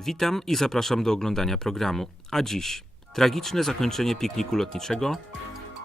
Witam i zapraszam do oglądania programu. A dziś tragiczne zakończenie pikniku lotniczego,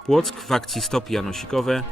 Płock w akcji Stop Janosikowe,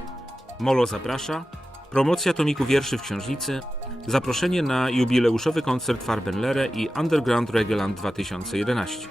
Molo zaprasza, promocja tomiku wierszy w Książnicy, zaproszenie na jubileuszowy koncert Farbenlere i Underground Regeland 2011.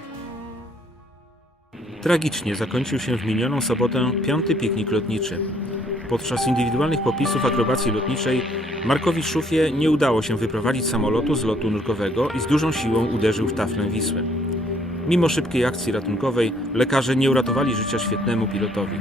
Tragicznie zakończył się w minioną sobotę piąty piknik lotniczy. Podczas indywidualnych popisów akrobacji lotniczej Markowi Szufie nie udało się wyprowadzić samolotu z lotu nurkowego i z dużą siłą uderzył w taflę Wisły. Mimo szybkiej akcji ratunkowej lekarze nie uratowali życia świetnemu pilotowi.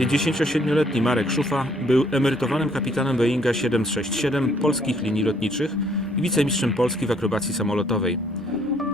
57-letni Marek Szufa był emerytowanym kapitanem Boeinga 767 polskich linii lotniczych i wicemistrzem Polski w akrobacji samolotowej.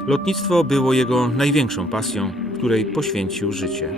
Lotnictwo było jego największą pasją, której poświęcił życie.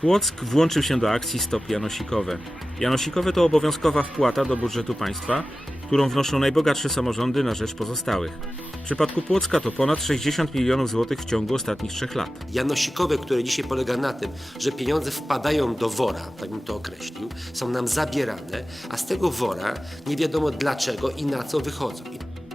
Płock włączył się do akcji Stop Janosikowe. Janosikowe to obowiązkowa wpłata do budżetu państwa, którą wnoszą najbogatsze samorządy na rzecz pozostałych. W przypadku Płocka to ponad 60 milionów złotych w ciągu ostatnich trzech lat. Janosikowe, które dzisiaj polega na tym, że pieniądze wpadają do wora, tak bym to określił, są nam zabierane, a z tego wora nie wiadomo dlaczego i na co wychodzą.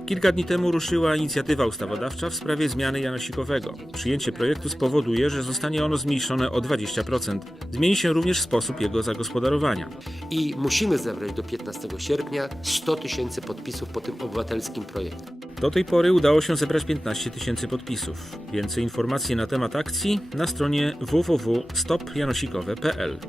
Kilka dni temu ruszyła inicjatywa ustawodawcza w sprawie zmiany Janosikowego. Przyjęcie projektu spowoduje, że zostanie ono zmniejszone o 20%. Zmieni się również sposób jego zagospodarowania. I musimy zebrać do 15 sierpnia 100 tysięcy podpisów po tym obywatelskim projekcie. Do tej pory udało się zebrać 15 tysięcy podpisów. Więcej informacji na temat akcji na stronie www.stopjanosikowe.pl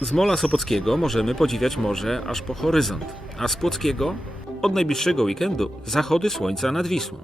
Z Mola Sopockiego możemy podziwiać morze aż po horyzont, a z Płockiego od najbliższego weekendu zachody słońca nad Wisłą.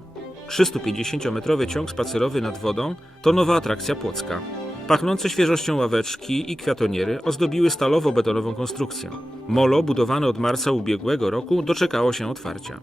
350-metrowy ciąg spacerowy nad wodą to nowa atrakcja Płocka. Pachnące świeżością ławeczki i kwiatoniery ozdobiły stalowo-betonową konstrukcję. Molo, budowane od marca ubiegłego roku, doczekało się otwarcia.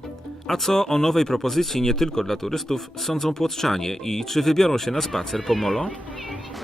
A co o nowej propozycji nie tylko dla turystów sądzą płotczanie i czy wybiorą się na spacer po Molo?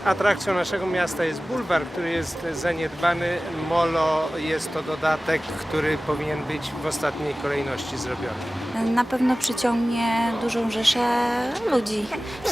Atrakcją naszego miasta jest bulwar, który jest zaniedbany. Molo jest to dodatek, który powinien być w ostatniej kolejności zrobiony. Na pewno przyciągnie dużą rzeszę ludzi,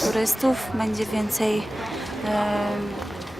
turystów, będzie więcej, e,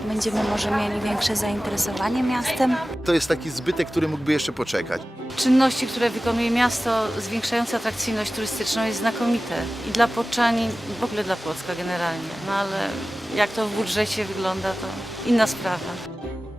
będziemy może mieli większe zainteresowanie miastem. To jest taki zbytek, który mógłby jeszcze poczekać. czynności, które wykonuje miasto zwiększające atrakcyjność turystyczną jest znakomite. I dla Płoczanin, w ogóle dla Płocka generalnie. No ale jak to w budżecie wygląda, to inna sprawa.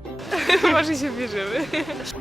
Może się bierzemy.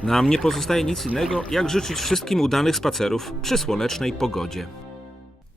Nam nie pozostaje nic innego, jak życzyć wszystkim udanych spacerów przy słonecznej pogodzie.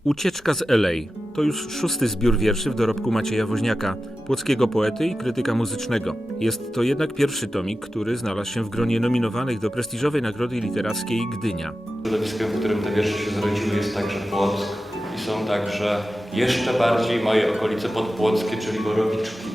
Ucieczka z LA to już szósty zbiór wierszy w dorobku Macieja Woźniaka, płockiego poety i krytyka muzycznego. Jest to jednak pierwszy tomik, który znalazł się w gronie nominowanych do prestiżowej nagrody literackiej Gdynia. Środowiskiem, w którym te wiersze się zrodziły jest także Płock i są także jeszcze bardziej moje okolice podpłockie, czyli Borowiczki.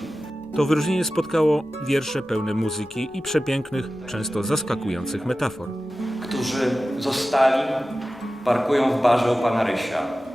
To wyróżnienie spotkało wiersze pełne muzyki i przepięknych, często zaskakujących metafor. którzy zostali, parkują w barze u pana Rysia.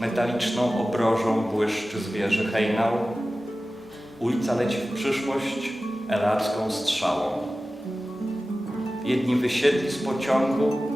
Metaliczną obrożą błyszczy zwierzę hejnał. Ulica leci w przyszłość elacką strzałą. Jedni wysiedli z pociągu,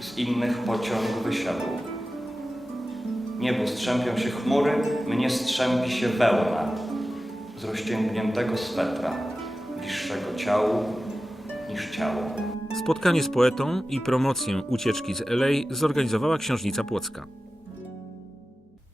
z innych pociąg wysiadł. Niebu strzępią się chmury, mnie strzępi się wełna z rozciągniętego swetra, bliższego ciału niż ciało. Spotkanie z poetą i promocję ucieczki z LA zorganizowała Książnica Płocka.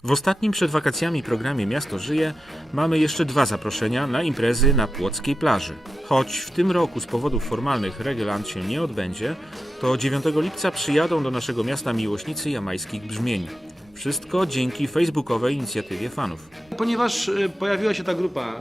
W ostatnim przed wakacjami programie Miasto Żyje mamy jeszcze dwa zaproszenia na imprezy na Płockiej plaży. Choć w tym roku z powodów formalnych Regeland się nie odbędzie, to 9 lipca przyjadą do naszego miasta miłośnicy jamańskich brzmień. Wszystko dzięki facebookowej inicjatywie fanów. Ponieważ e, pojawiła się ta grupa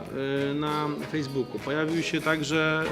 e, na Facebooku, pojawił się także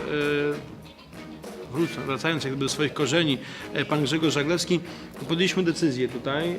wróc- wracając jakby do swoich korzeni, e, pan Grzegorz Żaglewski, podjęliśmy decyzję tutaj, e,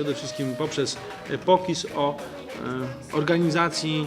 przede wszystkim poprzez e, POKIS o e, organizacji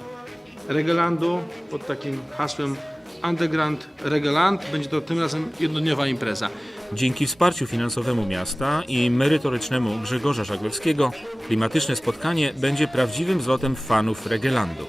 Regelandu pod takim hasłem Underground Regeland. Będzie to tym razem jednodniowa impreza. Dzięki wsparciu finansowemu miasta i merytorycznemu Grzegorza Żaglewskiego klimatyczne spotkanie będzie prawdziwym zlotem fanów Regelandu.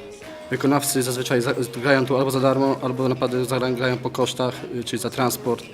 Wykonawcy zazwyczaj za, grają tu albo za darmo, albo naprawdę grają po kosztach, y, czyli za transport,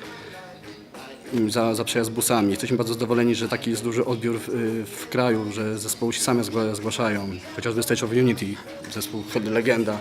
za, za przejazd busami. Jesteśmy bardzo zadowoleni, że taki jest duży odbiór w, y, w kraju, że zespoły się same zgła- zgłaszają. Chociażby Stage of Unity, zespół Legenda.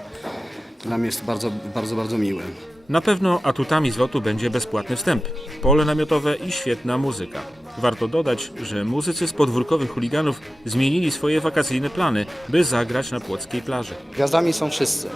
Dla mnie jest bardzo, bardzo, bardzo miłe. Na pewno atutami zlotu będzie bezpłatny wstęp, pole namiotowe i świetna muzyka. Warto dodać, że muzycy z podwórkowych chuliganów zmienili swoje wakacyjne plany, by zagrać na płockiej plaży. Gwiazdami są wszyscy.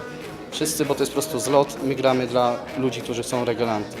Wszyscy, bo to jest po prostu zlot. My gramy dla ludzi, którzy chcą regelanty.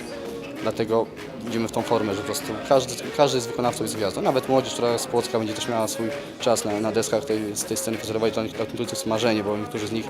Dlatego idziemy w tą formę, że po prostu każdy, każdy z wykonawców jest gwiazdą. Nawet młodzież, która z Płocka będzie też miała swój czas na, na deskach tej, z tej sceny koncertowej. To dla niektórych jest marzenie, bo niektórzy z nich,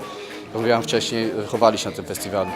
jak mówiłem wcześniej, chowali się na tym festiwalu.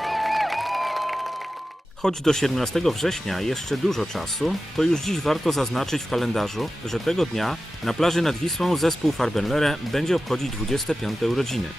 Choć do 17 września jeszcze dużo czasu, to już dziś warto zaznaczyć w kalendarzu, że tego dnia na plaży nad Wisłą zespół Farbenlere będzie obchodzić 25 urodziny.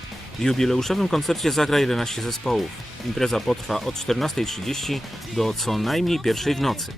W jubileuszowym koncercie zagra 11 zespołów. Impreza potrwa od 14.30 do co najmniej pierwszej w nocy.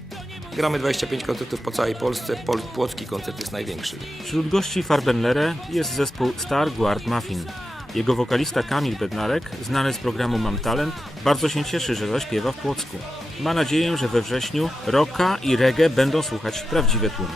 Gramy 25 koncertów po całej Polsce, Pol Płocki koncert jest największy. Wśród gości Farbenlere jest zespół Star Guard Muffin. Jego wokalista Kamil Bednarek, znany z programu Mam Talent, bardzo się cieszy, że zaśpiewa w Płocku. Ma nadzieję, że we wrześniu rocka i reggae będą słuchać prawdziwe tłumy.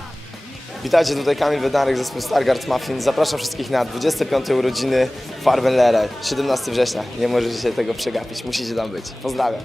Witajcie, tutaj Kamil Bednarek, zespół Stargard Muffin. Zapraszam wszystkich na 25 urodziny Farbenlere, 17 września. Nie możecie się tego przegapić, musicie tam być. Pozdrawiam.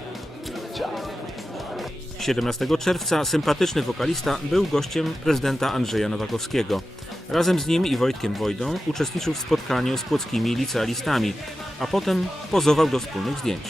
17 czerwca sympatyczny wokalista był gościem prezydenta Andrzeja Nowakowskiego. Razem z nim i Wojtkiem Wojdą uczestniczył w spotkaniu z płockimi licealistami, a potem pozował do wspólnych zdjęć.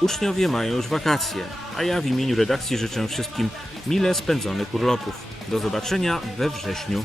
Uczniowie mają już wakacje, a ja w imieniu redakcji życzę wszystkim mile spędzonych urlopów. Do zobaczenia we wrześniu.